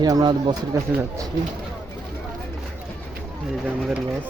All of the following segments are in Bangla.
দেখি আমরা বসের কাছে যাচ্ছি। এই যে আমাদের বস।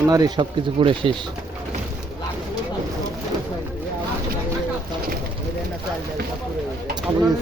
ওনারই সব কিছু পুড়ে শেষ।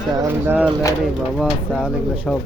চাল ডাল আরে বাবা চাল এগুলো সব।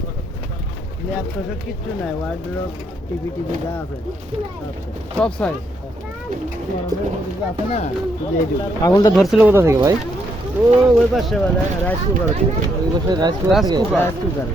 ল্যাপটপে কিচ্ছু নাই ওয়ার্ড্রপ টিভি টিভি যা আছে সব সাইজ। ধরছিল কোথা থেকে ভাই? ও ওই পাশে রাইস কুকার ওই বসে rice cooker rice cooker.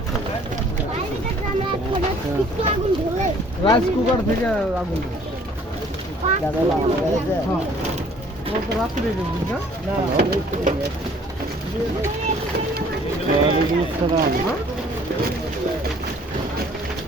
Rice cooker থেকে আগুন।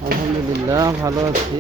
আলহামদুলিল্লাহ, ভালো আছি।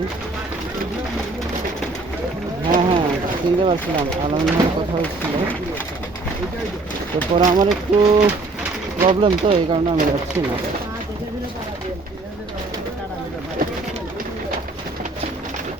হ্যাঁ হ্যাঁ চিনতে পারছিলাম আলহামদুলিল্লাহ কথা হচ্ছিল। তারপরে আমার একটু প্রবলেম তো, এই কারণে আমি যাচ্ছি না।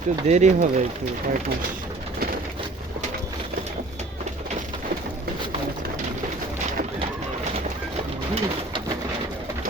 একটু দেরি হবে একটু কয়েক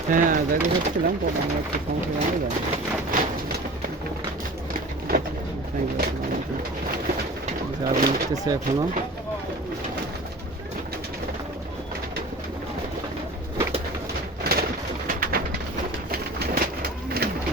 হ্যাঁ দেখতে চাচ্ছিলাম তো আমরা একটু সমস্যা জানি যাই আগুন উঠতেছে এখনও।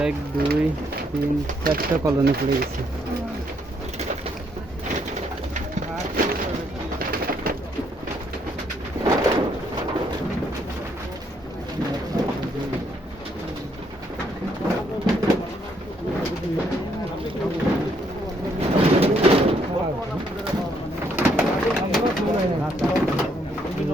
এক, দুই। তিন চারটা কলোনি পড়ে গেছে।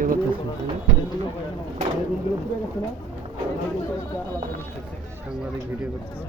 ভিডিও করতেছে সাংবাদিক ভিডিও করতেছে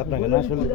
আপনাকে না শুনলে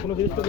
কোনো জিনিসটা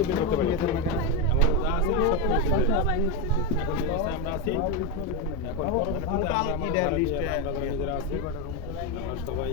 আমরা সবাই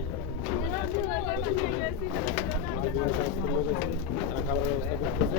আমাদের বিভিন্ন লোক আছে তারা খাবারের ব্যবস্থা করতেছে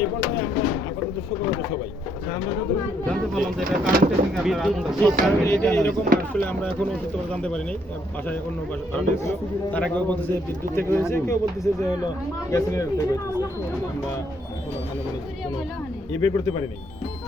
এই পর্যায়ে আমরা আপাতত শুক্রবার সবাই জানতে পারলাম যে এটা কারেন্টের থেকে কারণ এরকম আসলে আমরা এখনও সত্যি জানতে পারিনি। বাসায় অন্য বাসা ছিল তারা কেউ বলতেছে বিদ্যুৎ থেকে হয়েছে কেউ বলতেছে যে হলো গ্যাস সিলিন্ডার থেকে হয়েছে আমরা কোনো আনুমানিক কোনো ইয়ে বের করতে পারিনি।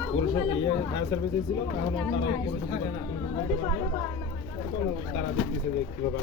পৌরসভা ইয়ে ফায়ার সার্ভিসে ছিল এখনও তারা পৌরসভা কোনো তারা দেখতেছে যে কীভাবে।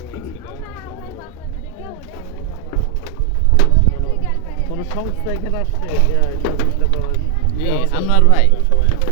কোন সংস্থা এখানে আসছে? আনোয়ার ভাই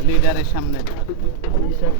লিডারের সামনে ঈশ্বর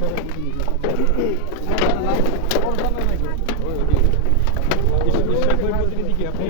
করে প্রতিনিধি কি আপনি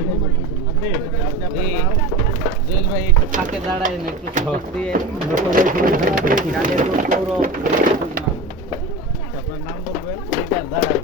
আপনি জুয়েল ভাই একটু ফাঁকে দাঁড়ায় না একটু দিয়ে কালের রূপ গৌরব। আপনার নাম বলবেন লিডার দাঁড়ায়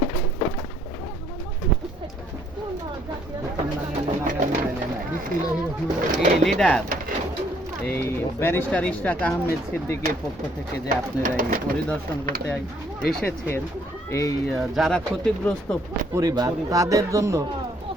এই লিডার এই ব্যারিস্টার ইশরাক আহমেদ সিদ্দিকের পক্ষ থেকে যে আপনারা এই পরিদর্শন করতে এসেছেন, এই যারা ক্ষতিগ্রস্ত পরিবার, তাদের জন্য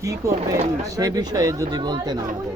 কি করবেন সে বিষয়ে যদি বলতেন আমাদের।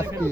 আজকে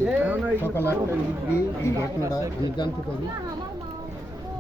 সকাল আটটার দিক দিয়ে এই ঘটনাটা জানতে পারি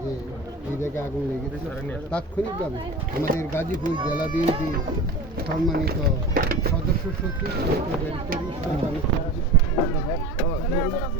যে এই জায়গায় আগুন লেগেছে। তাৎক্ষণিকভাবে আমাদের গাজীপুর জেলা বিএনপি সম্মানিত সদস্য সচিব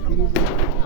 তিনি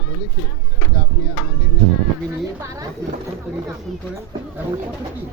বলেছে যে আপনি আমাদের নেতাকর্মী নিয়ে আপনি স্থল পরিদর্শন করেন এবং কতটি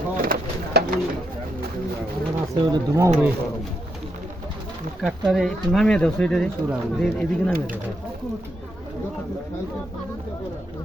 ঘর আগুন আছে ওটা ধুমাও একটু নামিয়ে দাও সেইটারে এদিকে নামিয়ে দাও।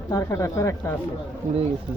তার কাটা তার একটা আছে। পুড়ে গেছে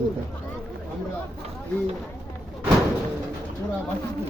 আমরা এই পুরা মাটিতে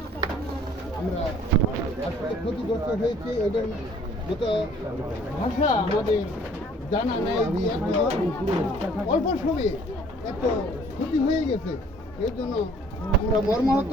আমরা আসলে ক্ষতিগ্রস্ত হয়েছে মতো ভাষা আমাদের জানা নেই যে এত অল্প সময়ে এত ক্ষতি হয়ে গেছে এর জন্য আমরা মর্মাহত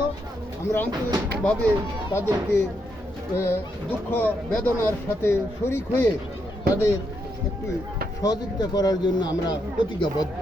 আমরা আন্তরিকভাবে তাদেরকে দুঃখ বেদনার সাথে শরিক হয়ে তাদের একটি সহযোগিতা করার জন্য আমরা প্রতিজ্ঞাবদ্ধ।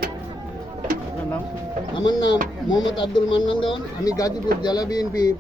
আমার নাম মোহাম্মদ আব্দুল মান্নান দেওয়ান। আমি গাজীপুর জেলা বিএনপির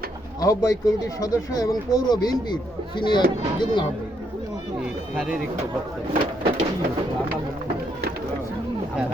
আহ্বায়ক কমিটির সদস্য এবং পৌর বিএনপির সিনিয়র যুগ্ম আহ্বায়ক। শারীরিক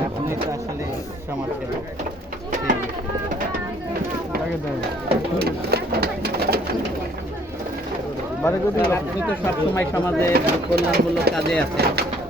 আপনি তো আসলে সমাজসেবক। আপনি তো সবসময় সমাজে কল্যাণমূলক কাজে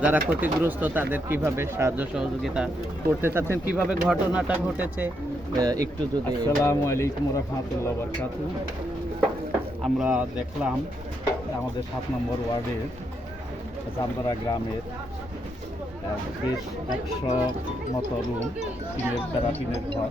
যারা ক্ষতিগ্রস্ত, তাদের কীভাবে সাহায্য সহযোগিতা করতে চাচ্ছেন? কীভাবে ঘটনাটা ঘটেছে? একটু যদি আসসালামু আলাইকুম রহমতুল্লাহ বরকাত। আমরা দেখলাম আমাদের সাত নম্বর ওয়ার্ডের জামদারা গ্রামের বেশ একশো মতো রুম টিনের বেড়া টিনের ঘর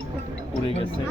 পড়ে গেছে।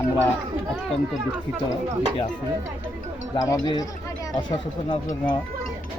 আমরা অত্যন্ত দুঃখিত দিকে আছে। যে আমাদের অসচেতনার জন্য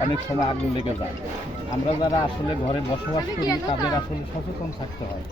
অনেক সময় আগুন লেগে যায়। আমরা যারা আসলে ঘরে বসবাস করি, তাদের আসলে সচেতন থাকতে হয়।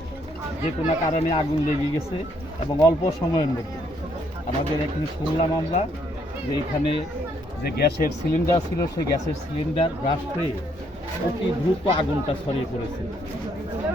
যে কোনো কারণে আগুন লেগে গেছে এবং অল্প সময়ের মধ্যে। আমাদের এখানে শুনলাম আমরা যে এখানে যে গ্যাসের সিলিন্ডার ছিল, সেই গ্যাসের সিলিন্ডার ব্রাশ হয়ে অতি দ্রুত আগুনটা ছড়িয়ে পড়েছে।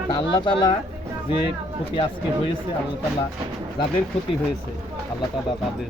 তা আল্লাহ তালা যে ক্ষতি আজকে হয়েছে, আল্লাহ তালা যাদের ক্ষতি হয়েছে, আল্লাহ তালা তাদের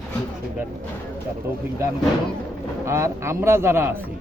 তৌফিক দান করুন। আর আমরা যারা আছি,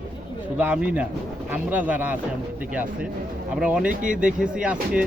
শুধু আমি না, আমরা যারা আছি, আমাদের থেকে আছে, আমরা অনেকেই দেখেছি আজকে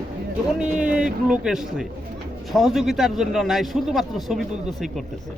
অনেক লোক এসছে। সহযোগিতার জন্য নাই, শুধুমাত্র ছবি তুলতেছেই করতেছে।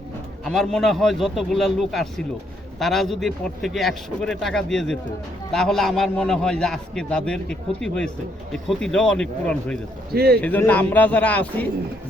আমার মনে হয় যতগুলা লোক আসছিল তারা যদি পর থেকে একশো করে টাকা দিয়ে যেত তাহলে আমার মনে হয় যে আজকে যাদেরকে ক্ষতি হয়েছে এই ক্ষতিটাও অনেক পূরণ হয়ে যেত। সেই জন্য আমরা যারা আছি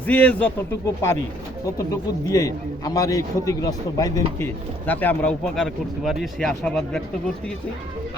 যে যতটুকু পারি ততটুকু দিয়ে আমার এই ক্ষতিগ্রস্ত ভাইদেরকে যাতে আমরা উপকার করতে পারি সে আশাবাদ ব্যক্ত করতেছি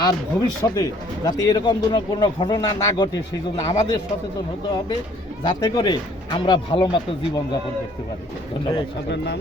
আর ভবিষ্যতে যাতে এরকম কোনো কোনো ঘটনা না ঘটে সেই জন্য আমাদের সচেতন হতে হবে যাতে করে আমরা ভালো মতো জীবনযাপন করতে পারি। ধন্যবাদ। আপনার নাম?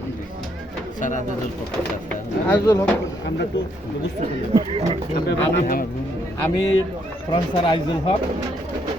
স্যার আজল হক আমরা তো আমি- আমি প্রফেসর আইজুল হক।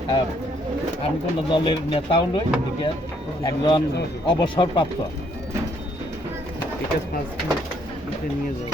আহ, আমি কোনো দলের নেতাও নই একজন অবসরপ্রাপ্ত। নিয়ে যাব।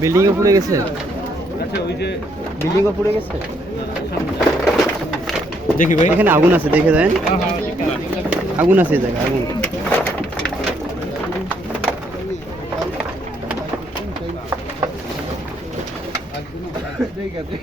বিল্ডিং এ পুড়ে গেছে? আচ্ছা ওই যে বিল্ডিং পুড়ে গেছে? দেখি ভাই। এখানে আগুন আছে দেখে দেন। আগুন আছে এই জায়গায় আগুন। ঠিক আছে